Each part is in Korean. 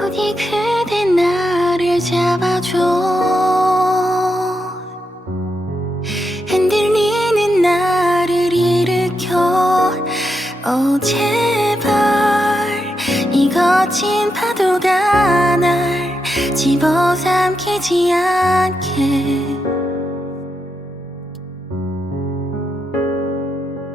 부디 그대 나를 잡아줘. 흔들리는 나를 일으켜. 오 제발. 이 거친 파도가 날 집어삼키지 않게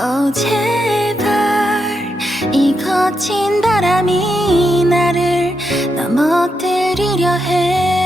오 제발 이 거친 바람이 나를 넘어뜨리려 해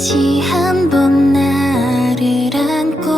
다시 한 번 나를 안고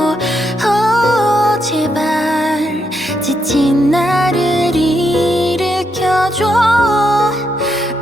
어 제발 지친 나를 일으켜줘.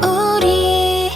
우리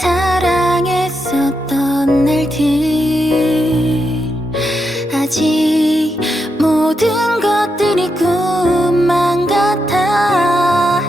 사랑했었던 날들. 아직 모든 것들이 꿈만 같아.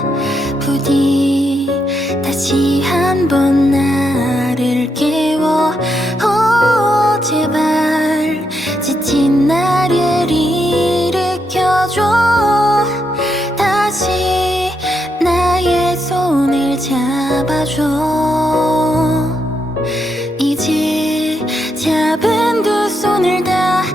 부디 다시 한번 나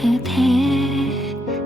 그대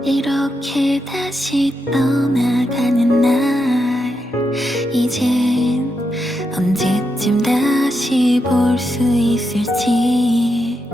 이렇게 다시 떠나가는 날. 이젠 언제쯤 다시 볼 수 있을지.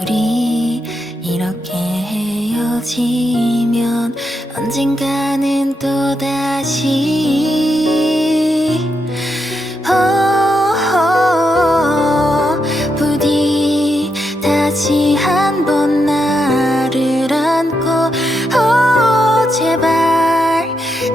우리 이렇게 헤어지면 언젠가는 또 다시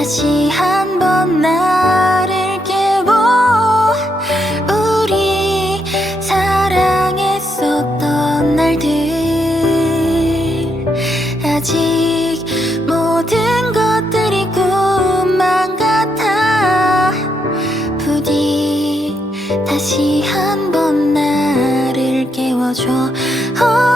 다시 한 번 나를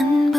很。